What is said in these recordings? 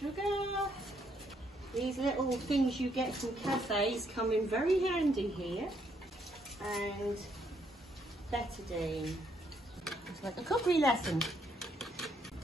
sugar. These little things you get from cafes come in very handy here. And betadine. It's like a cookery lesson.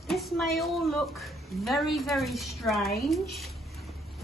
This may all look very, very strange,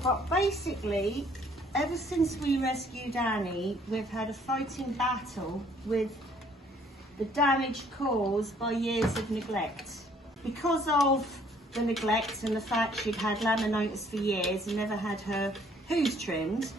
but basically, ever since we rescued Annie, we've had a fighting battle with the damage caused by years of neglect. Because of the neglect and the fact she'd had laminitis for years and never had her hooves trimmed,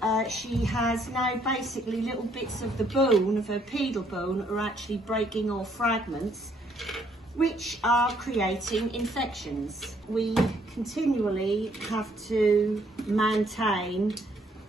uh, she has now basically little bits of the bone, of her pedal bone, are actually breaking off fragments, which are creating infections. We continually have to maintain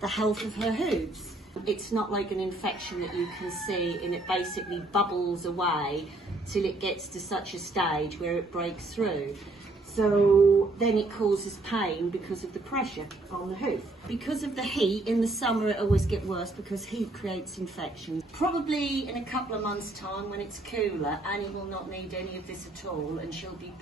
the health of her hooves. It's not like an infection that you can see and it basically bubbles away till it gets to such a stage where it breaks through. So then it causes pain because of the pressure on the hoof. Because of the heat, in the summer it always gets worse because heat creates infections. Probably in a couple of months' time when it's cooler, Annie will not need any of this at all and she'll be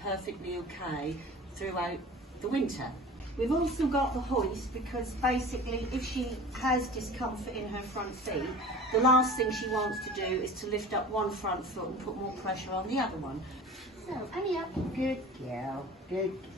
perfectly okay throughout the winter. We've also got the hoist because basically if she has discomfort in her front feet, the last thing she wants to do is to lift up one front foot and put more pressure on the other one. So, Annie up. Good girl, good girl.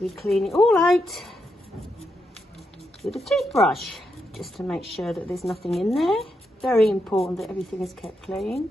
We clean it all out with a toothbrush just to make sure that there's nothing in there. Very important that everything is kept clean.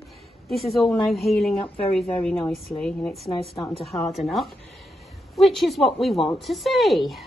This is all now healing up very, very nicely and it's now starting to harden up, which is what we want to see.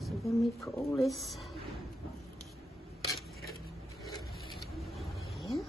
So then we put all this here.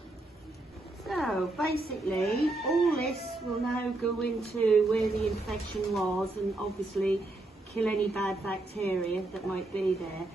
So basically all this will now go into where the infection was and obviously kill any bad bacteria that might be there.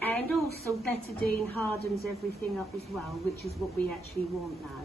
And also betadine hardens everything up as well, which is what we actually want now.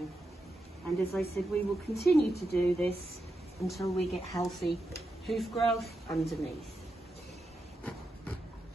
And as I said, we will continue to do this until we get healthy hoof growth underneath.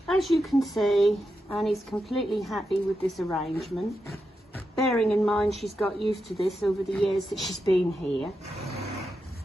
As you can see, Annie's completely happy with this arrangement. Bearing in mind she's got used to this over the years that she's been here.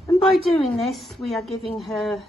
And by doing this, we are giving her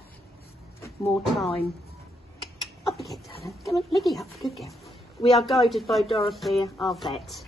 more time up. Come on, licky up. Good girl. We are guided by Dorothea, our vet.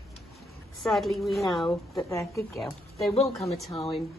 Sadly, we know that they're good girl. There will come a time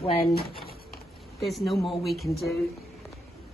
when there's no more we can do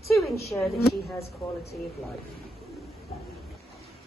to ensure that she has quality of life.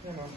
Come on.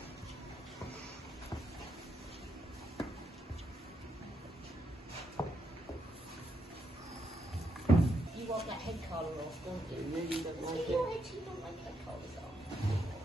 You want that head collar off, don't you? You really don't like it. You actually don't like head collars off.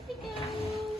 Here we go.